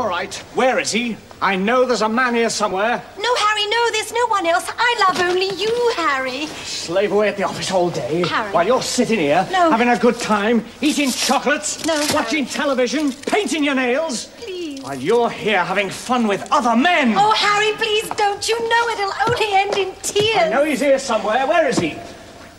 All right, where is he? I know there's a man here somewhere. No, Harry, no, there's no one else. I love only you, Harry. Slave away at the office all day Harry. while you're sitting here No. having a good time, eating chocolates, No, Harry. watching television, painting your nails. Please. While you're here having fun with other men. Oh, Harry, please don't. You know it'll only end in tears. I know he's here somewhere. Where is he?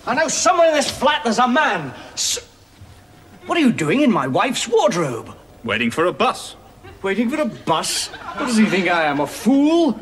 I know somewhere in this flat there's a man. S- what are you doing in my wife's wardrobe? Waiting for a bus. Waiting for a bus? What does he think I am, a fool?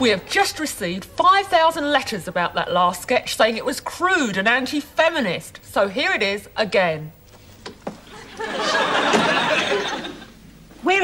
We have just received 5,000 letters about that last sketch saying it was crude and anti feminist. So here it is again.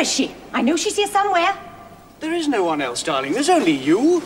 Is she? I know she's here somewhere. There is no one else, darling. There's only you.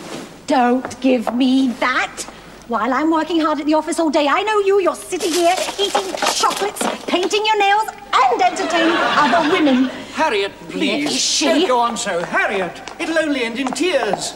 Don't give me that. While I'm working hard at the office all day, I know you. You're sitting here eating chocolates, painting your nails, and entertaining other women. Harriet, please. is she? Don't go on so. Harriet, it'll only end in tears.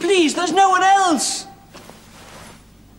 Please, there's no one else.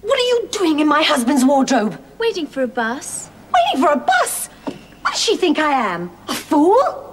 What are you doing in my husband's wardrobe? Waiting for a bus. Waiting for a bus? What does she think I am? A fool?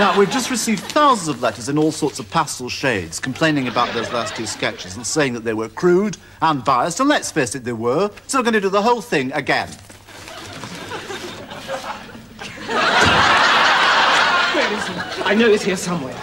Now, we've just received thousands of letters in all sorts of pastel shades complaining about those last two sketches and saying that they were crude and biased, and let's face it, they were. So we're going to do the whole thing again. Where is he? I know he's here somewhere.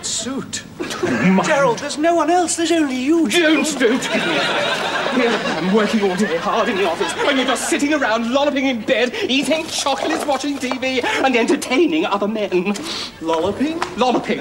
That suit. Gerald, there's no one else. There's only you. Don't, don't give me that. Here I am working all day hard in the office, and you're just sitting around lolloping in bed, eating chocolates, watching TV, and entertaining other men. Lolloping? Lolloping.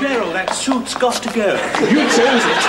Gerald, that suit's got to go. You chose it.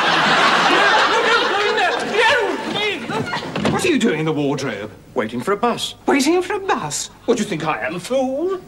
No, no, go in. Gerald, please. What are you doing in the wardrobe? Waiting for a bus. Waiting for a bus. What do you think I am, a fool?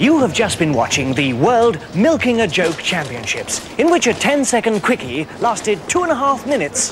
You have just been watching the World Milking a Joke Championships, in which a 10 second quickie lasted two and a half minutes.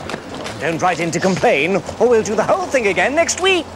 Don't write in to complain, or we'll do the whole thing again next week.